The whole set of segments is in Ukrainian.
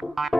Thank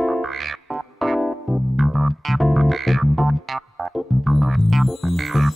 you.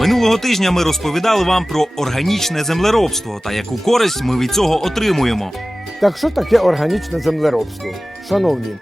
Минулого тижня ми розповідали вам про органічне землеробство та яку користь ми від цього отримуємо. Так що таке органічне землеробство? Шановні,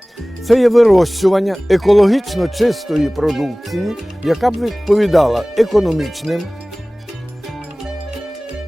це є вирощування екологічно чистої продукції, яка б відповідала економічним,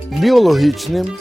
біологічним,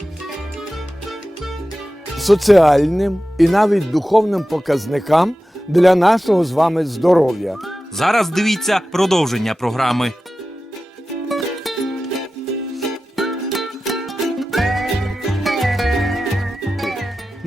соціальним і навіть духовним показникам для нашого з вами здоров'я. Зараз дивіться продовження програми.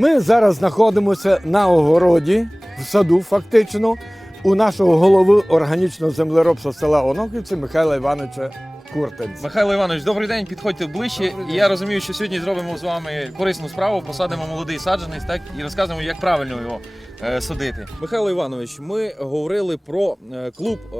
Ми зараз знаходимося на огороді, в саду, фактично, у нашого голови органічного землеробства села Оноківці Михайла Івановича Куртенця. Михайло Іванович, добрий день, підходьте ближче. І я розумію, що сьогодні зробимо з вами корисну справу, посадимо молодий саджанець, так і розкажемо, як правильно його е, садити. Михайло Іванович, ми говорили про е, клуб е,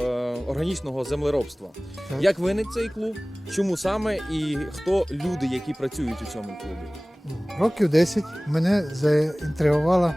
органічного землеробства. Так. Як виник цей клуб? Чому саме і хто люди, які працюють у цьому клубі? Років 10 мене заінтригувала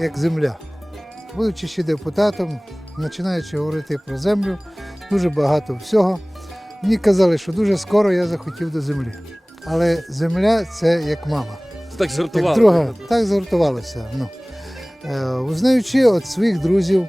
як земля. Будучи ще депутатом, починаючи говорити про землю, дуже багато всього. Мені казали, що дуже скоро я захотів до землі. Але земля це як мама. Так жартували. друга, так згуртувалося. Ну. Е, узнаючи від своїх друзів,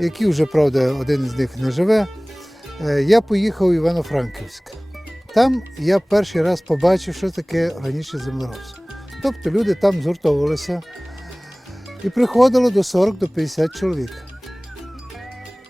які вже, правда, один з них не живе, е, я поїхав в Івано-Франківськ. Там я перший раз побачив, що таке органічне землеробство. Тобто люди там згуртовувалися і приходило до 40 до 50 чоловік.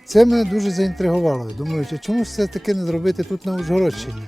Це мене дуже заінтригувало. Думаю, а чому ж це таке не зробити тут на Ужгородщині?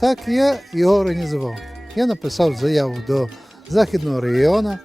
Так я його організував. Я написав заяву до Західного регіону,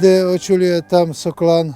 де очолює там Соклан. Е,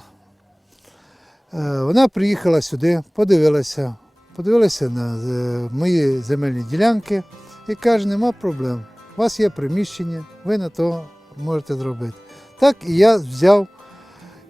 Вона приїхала сюди, подивилася, подивилася на е, мої земельні ділянки і каже, нема проблем. У вас є приміщення, ви на то можете зробити. Так і я взяв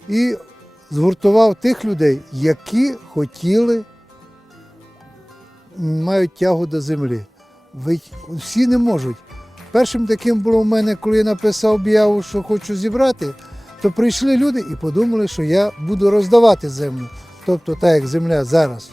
і згуртував тих людей, які хотіли, мають тягу до землі. Всі не можуть. Першим таким було в мене, коли я написав об'яву, що хочу зібрати, то прийшли люди і подумали, що я буду роздавати землю. Тобто, так як земля зараз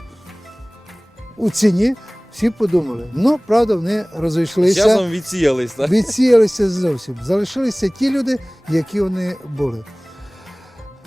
у ціні, всі подумали. Ну, правда, вони розійшлися, часом відсіялись, так? відсіялися зовсім. Залишилися ті люди, які вони були.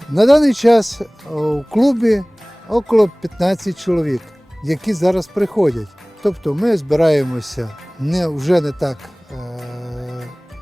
На даний час о, в клубі около 15 чоловік, які зараз приходять. Тобто ми збираємося не, вже не так е,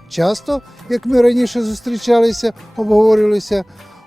часто, як ми раніше зустрічалися, обговорювалися,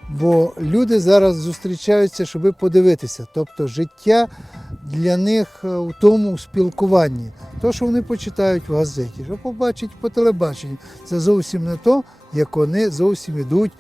бо люди зараз зустрічаються, щоб подивитися. Тобто життя для них е, в тому спілкуванні. То, що вони почитають в газеті, що побачать по телебаченню, це зовсім не то, як вони зовсім ідуть.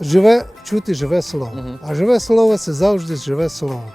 Живе чути живе слово. А живе слово це завжди живе слово.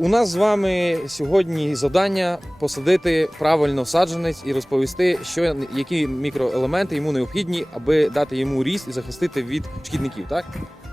У нас з вами сьогодні завдання посадити правильно саджанець і розповісти, що які мікроелементи йому необхідні, аби дати йому ріст і захистити від шкідників. Так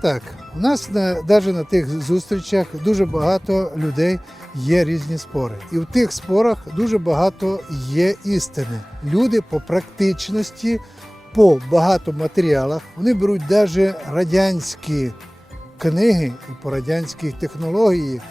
Так, у нас на, навіть на тих зустрічах дуже багато людей є різні спори. І в тих спорах дуже багато є істини. Люди по практичності, по багато матеріалах, вони беруть навіть радянські книги і по радянських технологіях,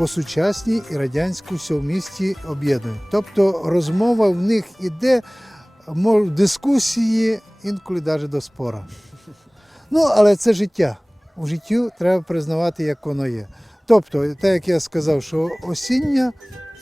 по сучасній і радянську совмісті об'єднують. Тобто розмова в них іде мов, дискусії, інколи навіть до спора. Ну, але це життя. У життю треба признавати, як воно є. Тобто, так як я сказав, що осіння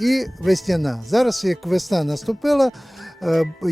і весняна. Зараз, як весна наступила,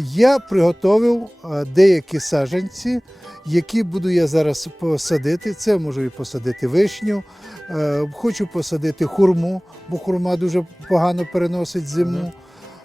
я приготовив е, деякі саджанці, які буду я зараз посадити. Це можу і посадити вишню, е, хочу посадити хурму, бо хурма дуже погано переносить зиму.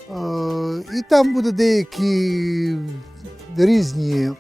Е, І там буде деякі різні. е,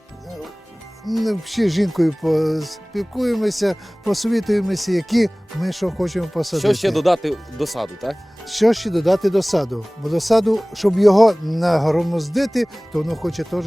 ну, Ще з жінкою поспілкуємося, посовітуємося, які ми що хочемо посадити. що ще додати до саду, так Що ще додати до саду? Бо до саду, щоб його нагромоздити, то воно хоче теж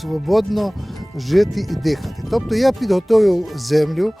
свободно жити і дихати. Тобто я підготовив землю,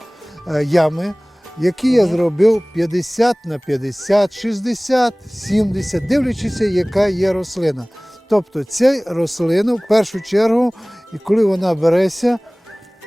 е, ями, які я зробив 50 на 50, 60, 70, дивлячись, яка є рослина. Тобто ця рослина в першу чергу, і коли вона береться,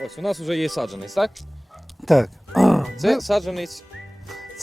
Ось у нас вже є саджанець, так? так, Це саджанець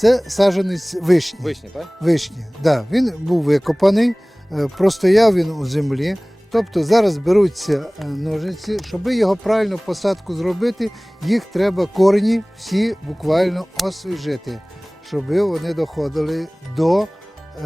це саджанець вишні. вишні, так? вишні. Да, він був викопаний, е, простояв він у землі. Тобто зараз беруться е, ножиці, щоб його правильно посадку зробити, їх треба корені всі буквально освіжити, щоб вони доходили до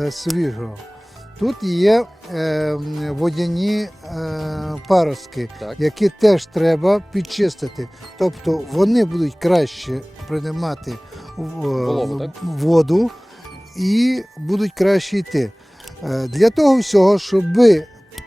е, свіжого. Тут є е, водяні е, паростки, Так. які теж треба підчистити. Тобто вони будуть краще приймати в- Вологу, так? воду і будуть краще йти. Е, Для того всього, щоб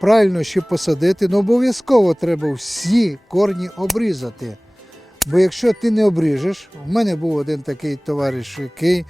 правильно ще посадити, ну обов'язково треба всі корні обрізати. Бо якщо ти не обріжеш, в мене був один такий товариш, який е,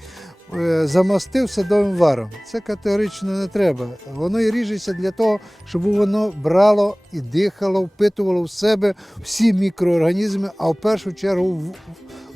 замастив садовим варом. Це категорично не треба. Воно і ріжеться для того, щоб воно брало і дихало, впитувало в себе всі мікроорганізми, а в першу чергу в-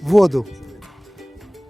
воду.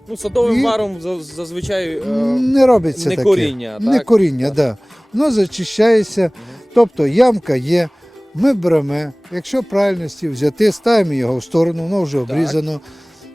Ну, садовим І- варом зазвичай. е, Не робиться не таке. коріння, Не коріння, так. Да. Воно зачищається, тобто ямка є. Ми беремо, якщо правильності взяти, ставимо його в сторону, воно вже обрізано. Е,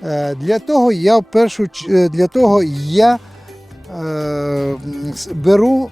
Для того я в першу е, для того я е, беру,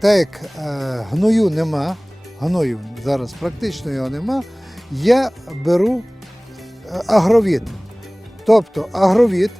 так як е, гною нема, гною зараз практично його нема, я беру е, агровід. Тобто агровід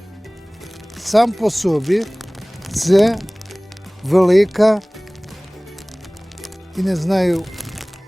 сам по собі це велика, і не знаю,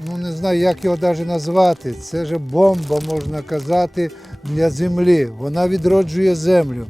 ну не знаю, як його навіть назвати. Це ж бомба, можна казати, для землі. Вона відроджує землю.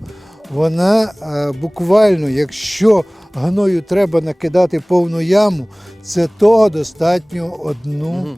Вона е, буквально, якщо гною треба накидати повну яму, це того достатньо одну,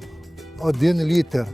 один літр.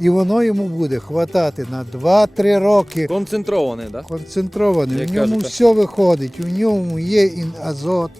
І воно йому буде хватати на 2-3 роки Концентрований, так? концентрований. Як у ньому кажете. все виходить. У ньому є і азот,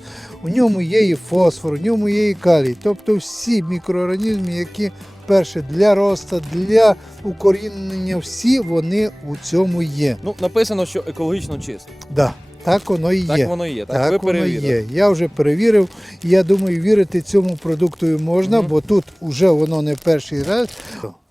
у ньому є і фосфор, у ньому є і калій. Тобто всі мікроорганізми, які перше для росту, для укорінення, всі вони у цьому є. Ну, написано, що екологічно чисто. Да, так воно і є. Так воно і є. Так, Так, ви воно є. Я вже перевірив. Я думаю, вірити цьому продукту можна, Мгм. бо тут вже воно не перший раз.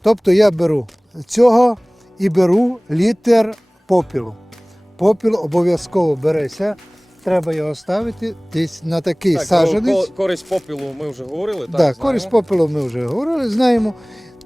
Тобто я беру цього і беру літр попілу. Попіл обов'язково береться. Треба його ставити десь на такий Так, саджанець. ко- користь попілу ми вже говорили. Так, Так, користь попелу ми вже говорили, знаємо.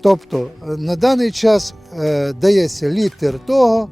Тобто е, на даний час е, дається літр того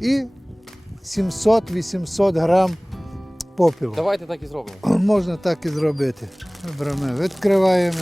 і 700-800 грам попілу. Давайте так і зробимо. Можна так і зробити. Беремо, відкриваємо.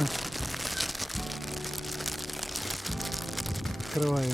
Відкриваємо.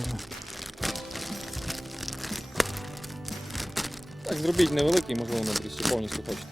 Так, зробіть невеликий, можливо, надріз, чи повністю хочете.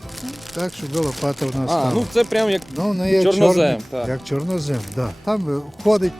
Так, щоб лопата в нас А, стала. ну це прям як Ну, є Чорнозем, чорний, так. Як чорнозем, да. Там входить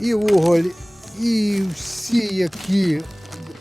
і вуголь, і всі, які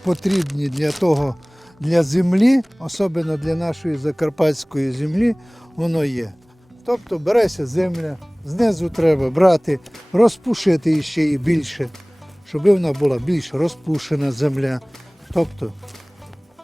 потрібні для того, для землі, особливо для нашої закарпатської землі, воно є. Тобто береться земля, знизу треба брати, розпушити її ще і більше, щоб вона була більш розпушена земля. Тобто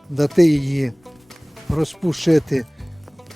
дати її розпушити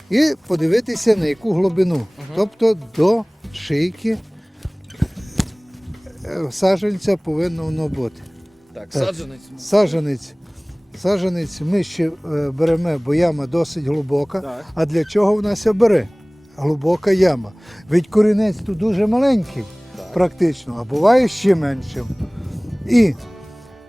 і подивитися на яку глибину. Тобто до шийки е, саджанця повинно воно бути. так, Так. саджанець. Саджанець, саджанець ми ще е, беремо, бо яма досить глибока. Так. А для чого в нас бере? Глибока яма. Ведь корінець тут дуже маленький, Так. практично, а буває ще меншим. І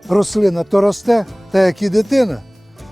рослина то росте, так як і дитина.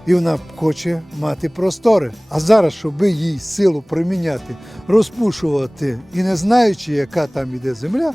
І вона хоче мати простори. А зараз, щоб їй силу приміняти, розпушувати і не знаючи, яка там іде земля,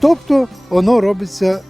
тобто воно робиться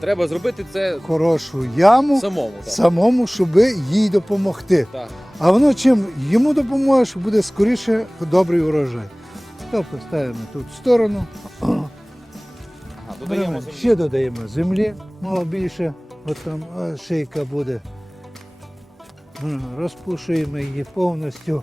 Треба зробити це хорошу яму самому. Так. самому, щоб їй допомогти. так. А воно чим йому допоможе, що буде скоріше добрий урожай. Тобто ставимо тут в сторону, Ага, додаємо землі. ще додаємо землі, мало більше, от там шийка буде. Розпушуємо її повністю.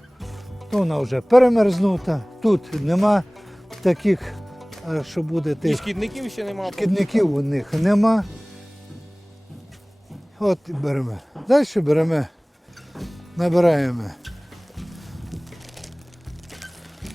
то вона вже перемерзнута. Тут нема таких, е, що буде І тих шкідників ще немає. шкідників у них нема. От і беремо. Далі беремо, набираємо.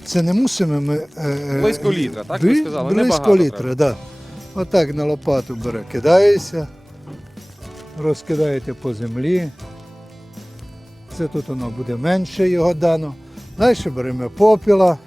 Це не мусимо ми. е, е, Близько літра, так ви сказали? Близько літра, так. Отак на лопату бере, кидається, розкидаєте по землі. Це тут воно буде менше його дано. Далі беремо попіла.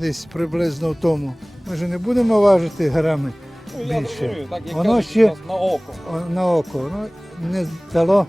Десь приблизно в тому. Ми ж не будемо важити грами Ну, більше. Воно ще- на око. На око. Воно не дало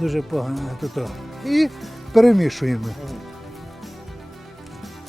дуже погано. Тут. І перемішуємо.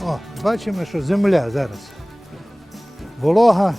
О, бачимо, що земля зараз. Волога.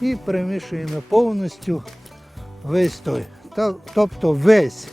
І перемішуємо повністю весь той. Тобто весь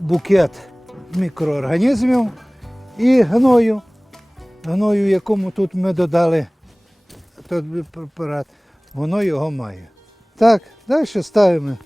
букет мікроорганізмів і гною, гною, якому тут ми додали той препарат, воно його має. Так, далі ставимо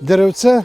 деревце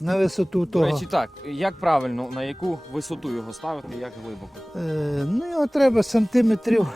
на висоту До того. речі, так, як правильно, на яку висоту його ставити, як глибоко? Е, ну, його треба сантиметрів,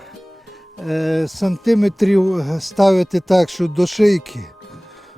сантиметрів ставити так, що до шийки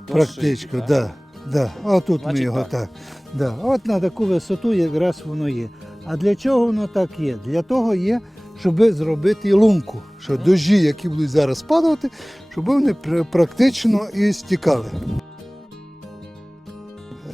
До практично. шийки, да, да. Отут ми Значить, його так. так. Да. От на таку висоту якраз воно є. А для чого воно так є? Для того є, щоб зробити лунку, що дощі, які будуть зараз падати, щоб вони практично і стікали.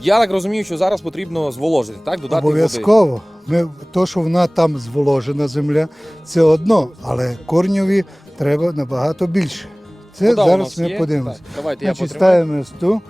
Я так розумію, що зараз потрібно зволожити, так? Додати води. Обов'язково. Ми, то, що вона там зволожена земля, це одно, але корньові треба набагато більше. Це Вода у зараз нас ми є? подивимося. Так, давайте я Значить, потримаю. ставимо сту.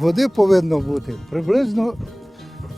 Води повинно бути приблизно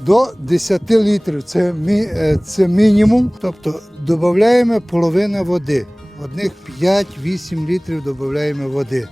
до 10 літрів. Це, мі, е, це мінімум. Тобто додаємо половину води. Одних 5-8 літрів додаємо води.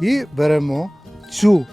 І беремо цю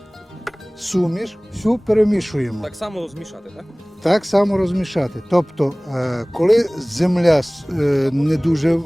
суміш, всю перемішуємо. Так само змішати, так? Так само розмішати. Тобто, е, коли земля е, не дуже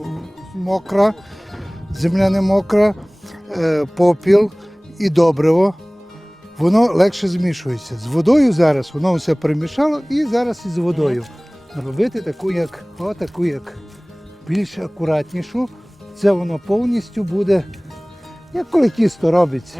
мокра, земля не мокра, е, попіл і добриво, воно легше змішується. З водою зараз воно все перемішало і зараз із водою. Робити таку, як, о, таку, як більш акуратнішу. Це воно повністю буде, як коли тісто робиться.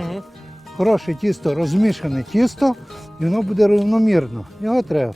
Хороше тісто, розмішане тісто, і воно буде рівномірно. Його треба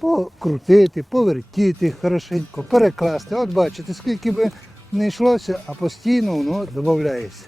покрутити, повертіти хорошенько, перекласти. От бачите, скільки би не йшлося, а постійно воно додається.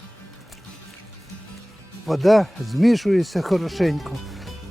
Вода змішується хорошенько.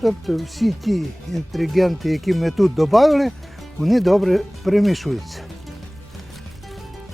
Тобто всі ті інтригенти, які ми тут додали, вони добре перемішуються.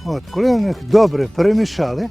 От, коли вони їх добре перемішали,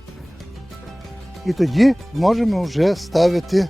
і тоді можемо вже ставити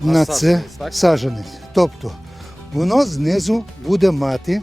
На на, це саджанець. Тобто воно знизу буде мати,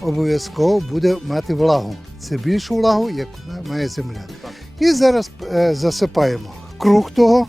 обов'язково буде мати влагу. Це більшу влагу, як має земля. Так. І зараз е, засипаємо. Круг того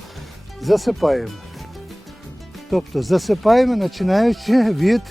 засипаємо. Тобто засипаємо, починаючи від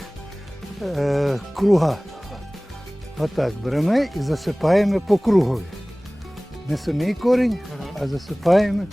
е, круга. Отак беремо і засипаємо по кругові. Не самий корінь, а засипаємо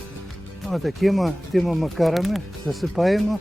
отакими тими макарами, засипаємо,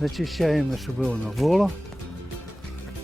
зачищаємо, щоб воно було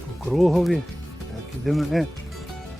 по кругові. Так, ідемо е,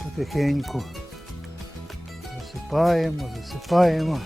потихеньку. Засипаємо, засипаємо.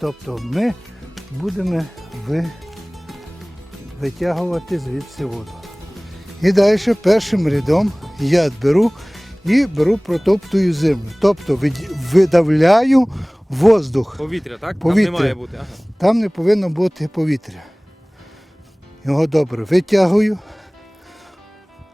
Тобто ми будемо ви, витягувати звідси воду. І далі першим рядом я беру і беру протоптую землю. Тобто видавляю воздух. Повітря, так? Повітря. Там не має бути. Ага. Там не повинно бути повітря. Його добре витягую.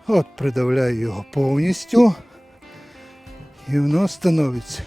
От придавляю його повністю. І воно становиться.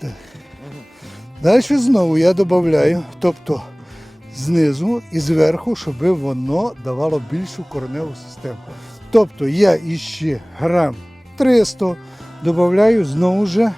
Так. Далі знову я додаю, тобто знизу і зверху, щоб воно давало більшу кореневу систему. Тобто я іще грам 300 додаю знову ж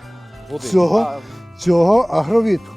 Цього? Цього агровіту.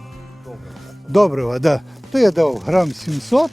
Добрива, да. То я дав грам 700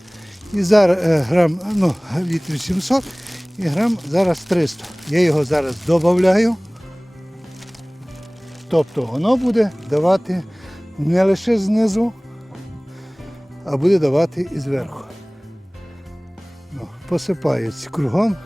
і зараз е, грам, ну, літрів 700 і грам зараз 300. Я його зараз додаю. Тобто воно буде давати не лише знизу, а буде давати і зверху. Ну, посипають кругом.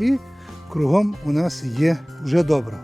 І кругом у нас є вже добро.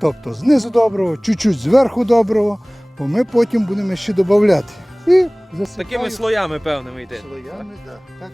Тобто знизу доброго, чуть-чуть зверху доброго, бо ми потім будемо ще додати. І засипаю Такими слоями певними йде. слоями, да, так.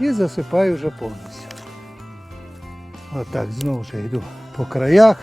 І засипаю вже повністю. Отак, знову ж йду по краях,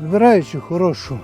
збираючи хорошу,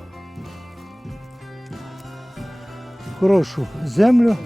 хорошу землю,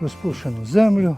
розпушену землю.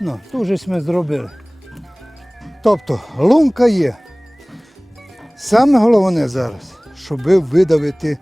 Ну, тут же ми зробили. Тобто лунка є. Саме головне зараз, щоб видавити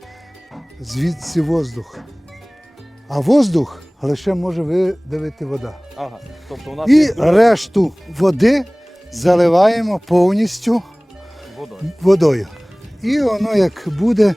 звідси воздух. А воздух лише може видавити вода. Ага. Тобто у нас І є решту води заливаємо повністю водою. водою. І воно як буде,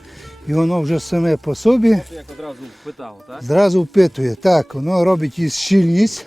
і воно вже саме по собі Як одразу впитав, так? зразу впитує. Так, воно робить і щільність,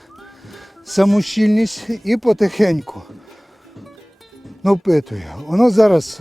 саму щільність і потихеньку. Ну, впитує. Воно зараз,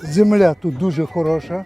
земля тут дуже хороша,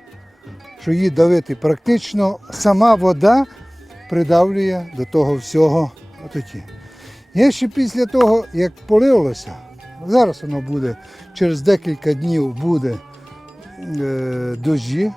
що її давити практично сама вода придавлює до того всього ототі. Є ще після того, як поливалося, зараз воно буде, через декілька днів буде е, дощі,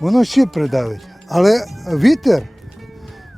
воно ще придавить. Але вітер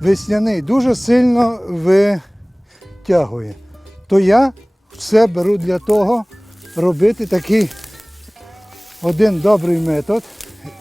весняний дуже сильно витягує. То я все беру для того робити такий один добрий метод.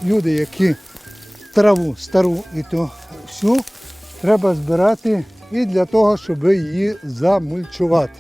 Люди, які траву стару і то всю треба збирати і для того, щоб її замульчувати.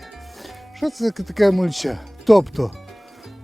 Що це таке мульча? Тобто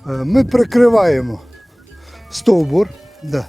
е, ми прикриваємо стовбур, да.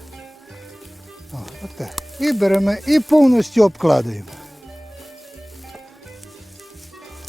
О, отак. І беремо і повністю обкладуємо.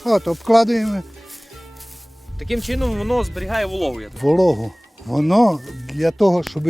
От, обкладуємо Таким чином воно зберігає вологу. я так. вологу. Воно для того, щоб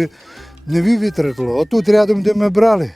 не вивітрило. Отут рядом, де ми брали,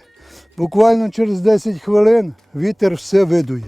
буквально через 10 хвилин вітер все видує.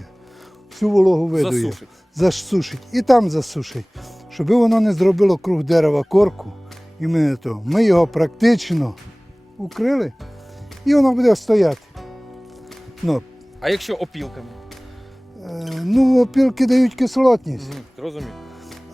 Всю вологу видує. Засушить. Засушить. І там засушить. Щоб воно не зробило круг дерева корку. І ми не то. Ми його практично укрили і воно буде стояти. Ну, А якщо опілками? Е, ну опілки дають кислотність. Розумію.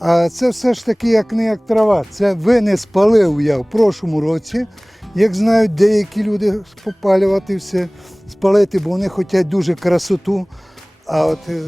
А це все ж таки як не як трава. Це ви не спалив я в прошлому році. Як знають деякі люди попалювати все, спалити, бо вони хочуть дуже красоту. А от е,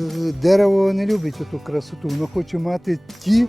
дерево не любить ту красоту, воно хоче мати ті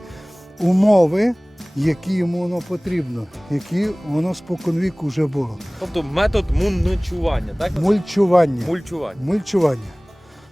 умови, які йому воно потрібно, які воно споконвіку вже було. Тобто метод мульчування, так? Мульчування. Мульчування. Мульчування.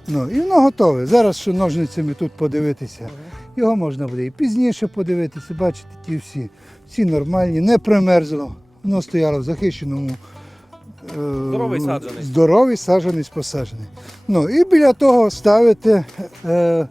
Ну, і воно готове. Зараз що ножницями тут подивитися. Його можна буде і пізніше подивитися, бачите, ті всі, всі нормальні, не примерзло. Воно стояло в захищеному. е, Здоровий саджанець. Здоровий саджанець посаджений. Ну і біля того ставите, е,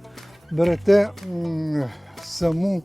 берете м, саму,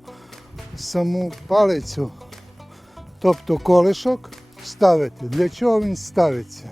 саму палицю, тобто колишок, ставите. Для чого він ставиться?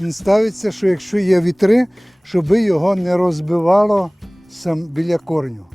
Він ставиться, що якщо є вітри, щоб його не розбивало сам біля корню.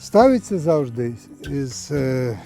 Ставиться завжди з е,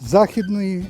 західної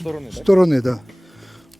Сторони, сторони. Да.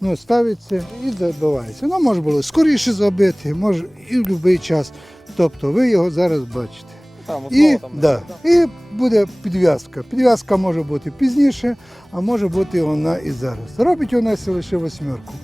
Ну, ставиться і забивається. Воно може було скоріше забити, може і в будь-який час. Тобто ви його зараз бачите. Там, І, там. да, і буде підв'язка. Підв'язка може бути пізніше, а може бути вона і зараз. Робить вона це лише восьмерку.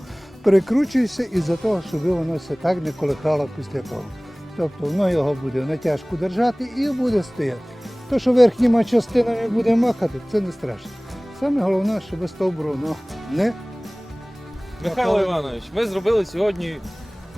Перекручується із-за того, щоб воно все так не колихало після того. Тобто воно його буде натяжку держати і буде стояти. То, що верхніма частинами буде махати, це не страшно. Саме головне, щоб стовбур воно не Михайло Іванович, ми зробили сьогодні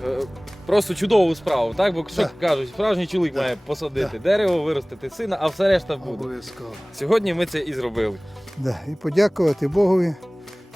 е, просто чудову справу, так? Бо що Так. кажуть, справжній чоловік Так. має посадити дерево, виростити сина, а все решта буде. обов'язково. Сьогодні ми це і зробили. Да, і подякувати Богові,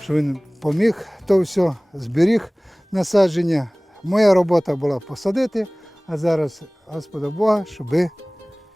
що він поміг то все, зберіг насадження. Моя робота була посадити, а зараз Господа Бога, щоб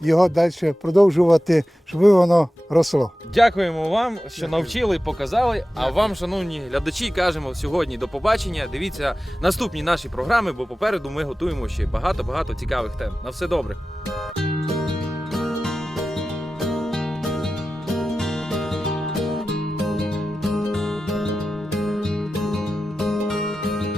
його далі продовжувати, щоб воно росло. Дякуємо вам, що навчили, показали. А вам, шановні глядачі, кажемо сьогодні до побачення. Дивіться наступні наші програми, бо попереду ми готуємо ще багато багато цікавих тем. На все добре.